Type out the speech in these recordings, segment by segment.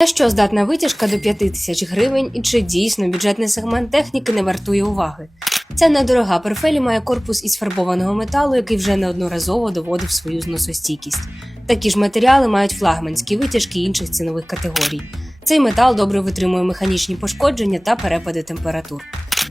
На що здатна витяжка до 5 тисяч гривень і чи дійсно бюджетний сегмент техніки не вартує уваги? Ця недорога перфелі має корпус із фарбованого металу, який вже неодноразово доводив свою зносостійкість. Такі ж матеріали мають флагманські витяжки інших цінових категорій. Цей метал добре витримує механічні пошкодження та перепади температур.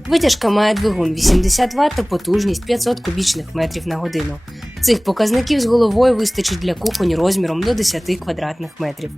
Витяжка має двигун 80 Вт та потужність 500 кубічних метрів на годину. Цих показників з головою вистачить для кухонь розміром до 10 квадратних метрів.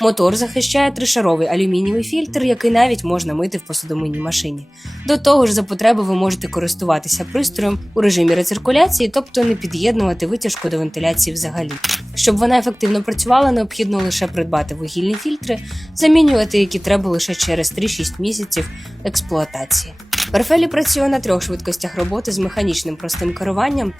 Мотор захищає тришаровий алюмінієвий фільтр, який навіть можна мити в посудомийній машині. До того ж, за потреби ви можете користуватися пристроєм у режимі рециркуляції, тобто не під'єднувати витяжку до вентиляції взагалі. Щоб вона ефективно працювала, необхідно лише придбати вугільні фільтри, замінювати які треба лише через 3-6 місяців експлуатації. Перфелі працює на трьох швидкостях роботи з механічним простим керуванням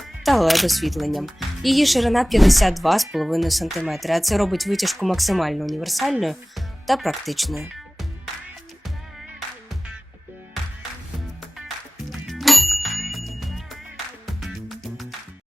та led освітленням. Її ширина 52,5 см, а це робить витяжку максимально універсальною та практичною.